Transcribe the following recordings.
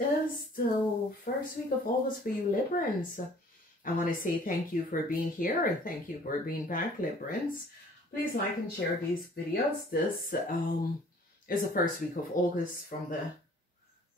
is the first week of August for you Librans. I want to say thank you for being here and thank you for being back, Librans. Please like and share these videos. This um, is the first week of August from the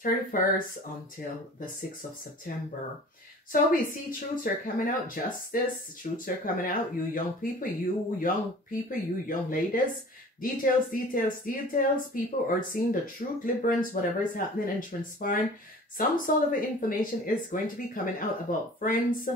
31st until the 6th of September. So we see truths are coming out, justice, truths are coming out, you young people, you young people, you young ladies. Details, details, details. People are seeing the truth, Librans, whatever is happening and transpiring. Some sort of information is going to be coming out about friends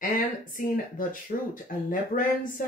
and seeing the truth. Librans,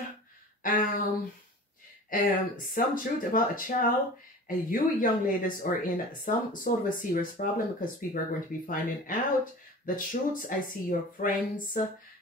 um, um, some truth about a child and you young ladies are in some sort of a serious problem because people are going to be finding out the truths. I see your friends.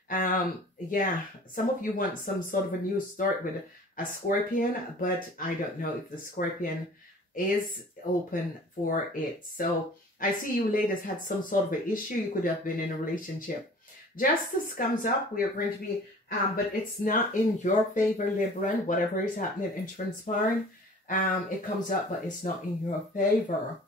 Um, yeah, some of you want some sort of a new start with a scorpion, but I don't know if the scorpion is open for it. So I see you ladies had some sort of an issue. You could have been in a relationship. Justice comes up. We are going to be, um, but it's not in your favor, Libran, whatever is happening and transpiring um, it comes up, but it's not in your favor.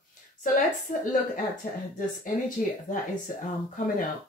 So let's look at this energy that is um, coming out.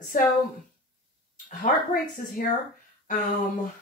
So heartbreaks is here. Um,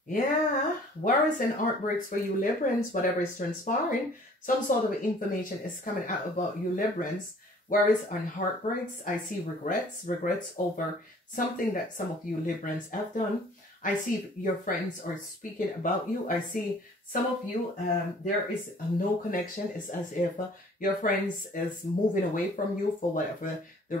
yeah, worries and heartbreaks for you Librans, whatever is transpiring. Some sort of information is coming out about you Librans. Worries and heartbreaks. I see regrets, regrets over something that some of you Librans have done. I see your friends are speaking about you. I see some of you, um, there is no connection. It's as if uh, your friends is moving away from you for whatever the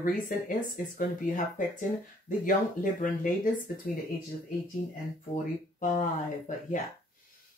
reason is. It's going to be affecting the young Libran ladies between the ages of 18 and 45. But yeah.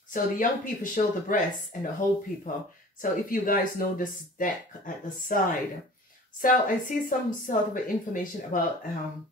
So the young people show the breasts and the whole people. So if you guys know this deck at the side. So I see some sort of information about um,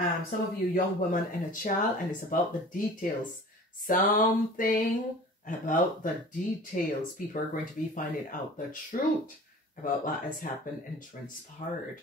um, some of you young women and a child, and it's about the details. Something about the details. People are going to be finding out the truth about what has happened and transpired.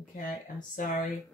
Okay, I'm sorry.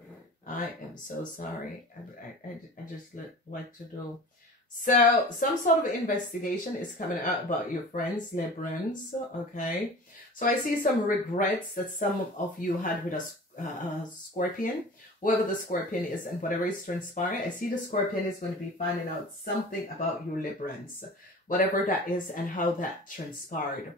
I am so sorry. I, I, I just like to do. So, some sort of investigation is coming out about your friends, Librans, okay? So, I see some regrets that some of you had with a, uh, scorpion whoever the scorpion is and whatever is transpiring, I see the scorpion is going to be finding out something about your Librans, whatever that is and how that transpired.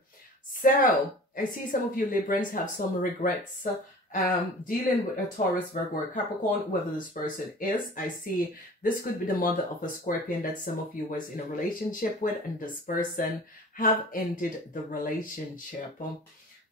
So, I see some of you Librans have some regrets um, dealing with a Taurus, Virgo, or Capricorn, whoever this person is. I see this could be the mother of a Scorpion that some of you was in a relationship with and this person have ended the relationship.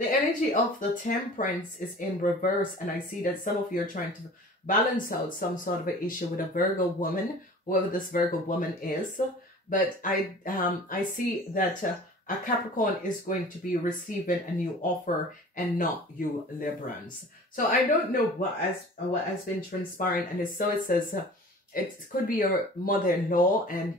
The energy of the temperance is in reverse. And I see that some of you are trying to balance out some sort of an issue with a Virgo woman, whoever this Virgo woman is. But I, um, I see that uh, a Capricorn is going to be receiving a new offer and not you Librans. So I don't know what has, what has been transpiring. And so it says, uh, it could be your mother-in-law and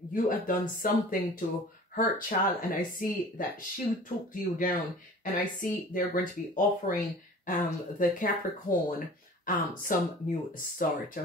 you have done something to her child and I see that she took you down and I see they're going to be offering um, the Capricorn um, some new start.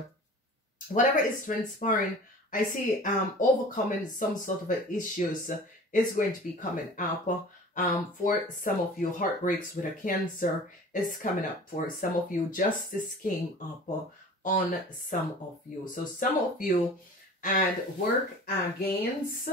Whatever is transpiring, I see um, overcoming some sort of issues is going to be coming up. Um, for some of you, heartbreaks with a cancer is coming up. For some of you, justice came up on some of you. So some of you and work against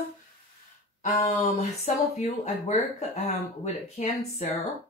um, some of you at work um, with cancer,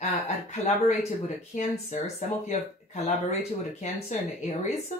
uh, collaborated with a cancer. Some of you have collaborated with a cancer in the Aries,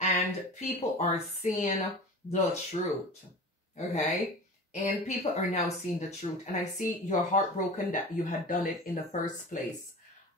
and people are seeing the truth. Okay? And people are now seeing the truth. And I see you're heartbroken that you had done it in the first place.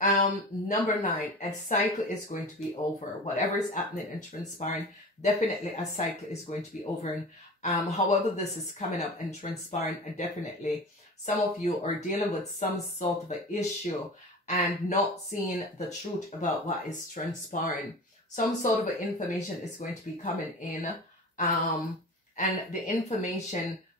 Um, number nine, a cycle is going to be over. Whatever is happening and transpiring, definitely a cycle is going to be over. And um, however, this is coming up and transpiring, and definitely some of you are dealing with some sort of an issue and not seeing the truth about what is transpiring. Some sort of information is going to be coming in. Um, and the information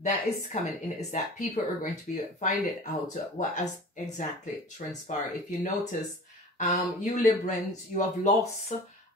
that is coming in is that people are going to be finding out what has exactly transpired. If you notice, um, you Librans, you have lost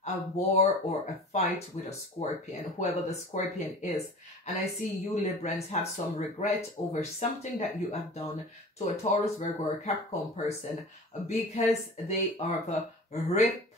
a war or a fight with a scorpion, whoever the scorpion is. And I see you Librans have some regret over something that you have done to a Taurus, Virgo, or a Capricorn person because they are a rip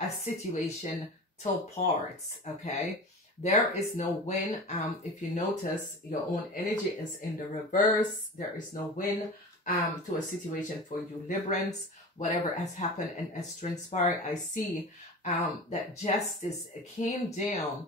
a situation to parts, okay? There is no win. Um, if you notice, your own energy is in the reverse. There is no win um, to a situation for you Librans. Whatever has happened and has transpired, I see um, that justice came down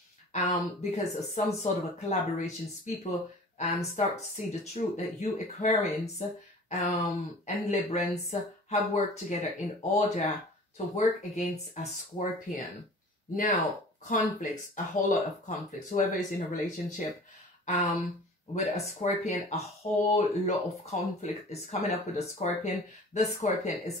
um, because of some sort of a collaborations. People um, start to see the truth that you Aquarians um, and Librans have worked together in order to work against a scorpion. Now, conflicts, a whole lot of conflicts. Whoever is in a relationship um, with a scorpion, a whole lot of conflict is coming up with a scorpion. The scorpion is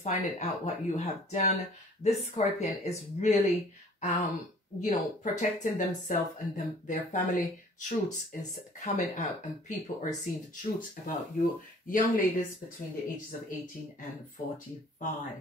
finding out what you have done. This scorpion is really, um, you know, protecting themselves and them, their family. Truths is coming out and people are seeing the truths about you. Young ladies between the ages of 18 and 45.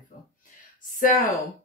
So,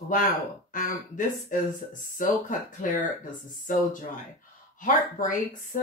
wow, um, this is so cut clear. This is so dry. Heartbreaks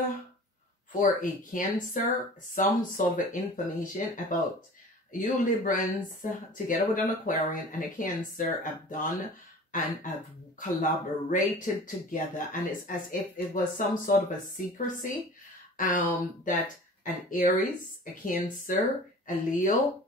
for a cancer, some sort of information about you Librans together with an Aquarian and a Cancer have done and have collaborated together. And it's as if it was some sort of a secrecy um, that an Aries, a Cancer, a Leo,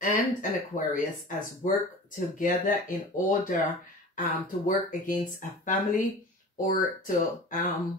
and an Aquarius has worked together in order um, to work against a family or to um,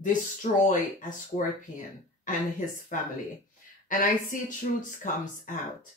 destroy a scorpion and his family. And I see truths comes out.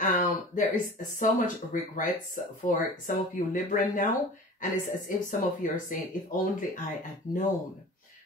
Um, there is so much regrets for some of you Libran now. And it's as if some of you are saying, if only I had known.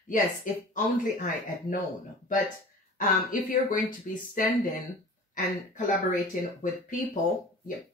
Yes, if only I had known. But um, if you're going to be standing and collaborating with people. Yep,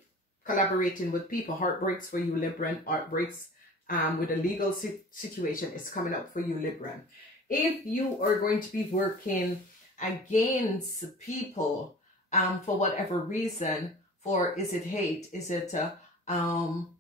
collaborating with people. Heartbreaks for you, Libran. Heartbreaks um, with a legal si situation is coming up for you, Libran. If you are going to be working against people um, for whatever reason, for is it hate? Is it, uh, um,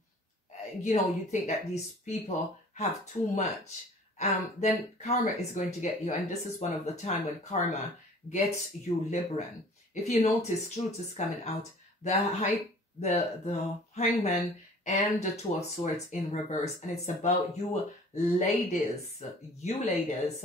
you know, you think that these people have too much, um, then karma is going to get you. And this is one of the time when karma gets you Libran if you notice, truth is coming out. The high, the the hangman and the two of swords in reverse, and it's about you ladies, you ladies,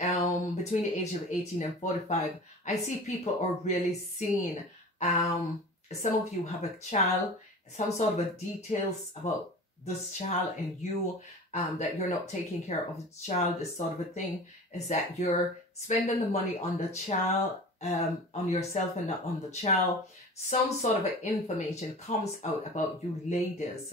um, between the age of 18 and 45. I see people are really seeing, um, some of you have a child, some sort of a details about this child and you um, that you're not taking care of the child, this sort of a thing, is that you're spending the money on the child um, on yourself and not on the child, some sort of information comes out about you ladies.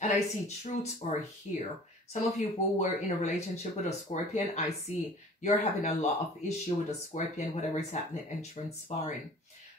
And I see truths are here. Some of you who were in a relationship with a scorpion, I see you're having a lot of issue with a scorpion, whatever is happening and transpiring.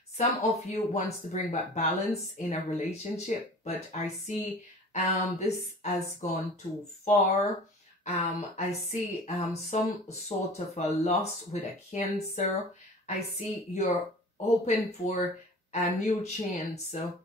Some of you wants to bring back balance in a relationship, but I see um, this has gone too far. Um, I see um, some sort of a loss with a cancer. I see you're open for a new chance. So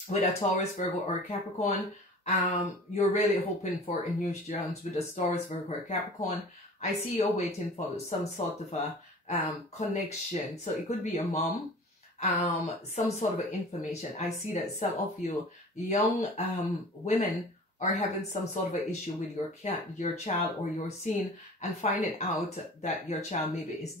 with a Taurus, Virgo, or Capricorn, um, you're really hoping for a new chance with a Taurus, Virgo, or Capricorn. I see you're waiting for some sort of a um, connection. So it could be your mom, um, some sort of information. I see that some of you young um, women are having some sort of an issue with your your child or your scene and finding out that your child maybe is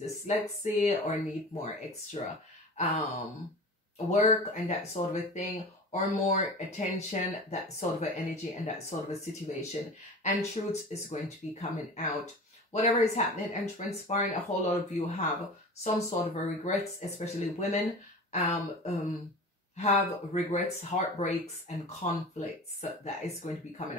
dyslexic or need more extra um, work and that sort of a thing or more attention, that sort of energy and that sort of a situation. And truth is going to be coming out. Whatever is happening and transpiring, a whole lot of you have some sort of a regrets, especially women. Um, um, have regrets, heartbreaks, and conflicts that is going to be coming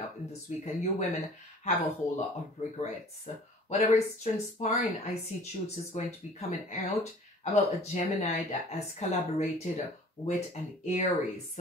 up in this week. And you women have a whole lot of regrets. Whatever is transpiring, I see truths is going to be coming out about a Gemini that has collaborated with an Aries.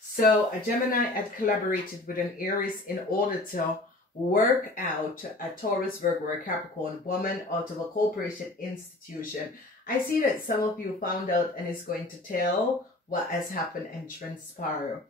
So, a Gemini had collaborated with an Aries in order to work out a Taurus, Virgo, or Capricorn woman out of a corporation institution. I see that some of you found out and is going to tell what has happened and transpire.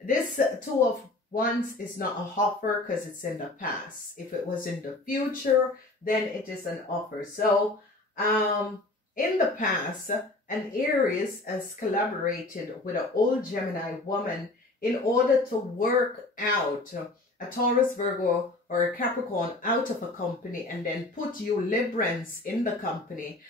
This two of wands is not a offer because it's in the past. If it was in the future, then it is an offer. So, um, in the past, an Aries has collaborated with an old Gemini woman in order to work out a Taurus, Virgo, or a Capricorn out of a company and then put you Librans in the company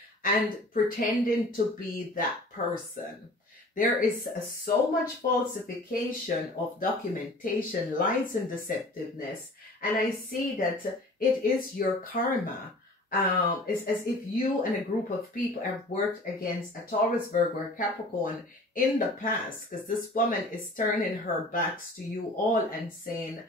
and pretending to be that person. There is so much falsification of documentation, lies and deceptiveness. And I see that it is your karma. Um, it's as if you and a group of people have worked against a Taurus, Virgo, or Capricorn in the past because this woman is turning her backs to you all and saying,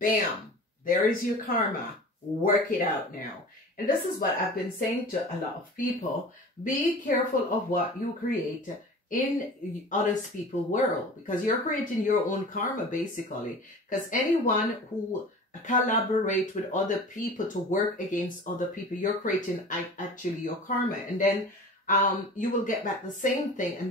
bam, there is your karma. Work it out now. And this is what I've been saying to a lot of people. Be careful of what you create in other people world because you're creating your own karma basically. Because anyone who collaborate with other people to work against other people you're creating actually your karma. And then um, you will get back the same thing and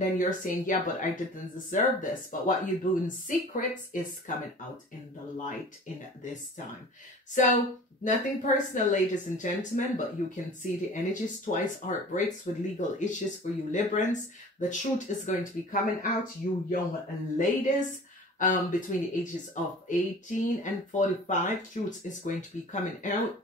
then you're saying, yeah, but I didn't deserve this. But what you do in secrets is coming out in the light in this time. So nothing personal, ladies and gentlemen, but you can see the energies twice heartbreaks with legal issues for you Librans. The truth is going to be coming out, you young and ladies. Um, between the ages of 18 and 45, truth is going to be coming out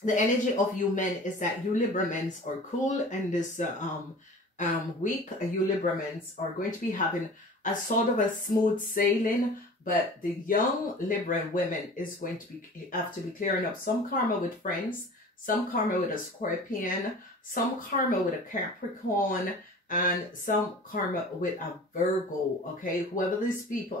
the energy of you men is that you Libramens are cool and this uh, um, um, week, you Libramens are going to be having a sort of a smooth sailing, but the young Libra women is going to be have to be clearing up some karma with friends, some karma with a Scorpion, some karma with a Capricorn, and some karma with a Virgo, okay? Whoever these people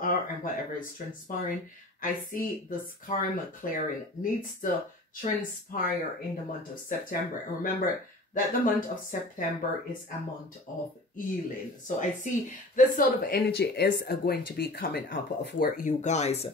are and whatever is transpiring, I see this karma clearing needs to transpire in the month of September. And remember that the month of September is a month of healing. So I see this sort of energy is going to be coming up for you guys.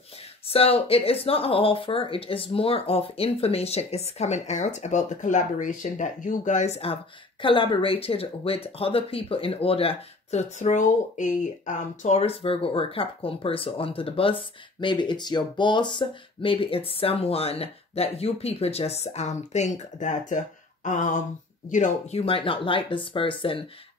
So it is not an offer. It is more of information is coming out about the collaboration that you guys have collaborated with other people in order to throw a um, Taurus, Virgo, or a Capricorn person onto the bus. Maybe it's your boss. Maybe it's someone that you people just um, think that, uh, um, you know, you might not like this person.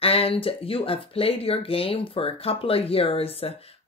And you have played your game for a couple of years,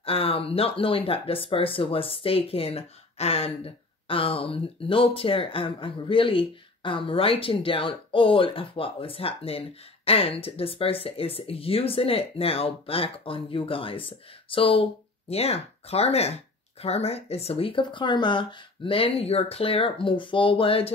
um, not knowing that this person was taken and um, noting, um, I'm really um, writing down all of what was happening and this person is using it now back on you guys. So yeah, karma. Karma is a week of karma. Men, you're clear, move forward.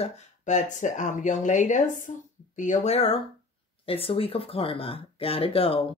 But um, young ladies, be aware. It's a week of karma. Gotta go.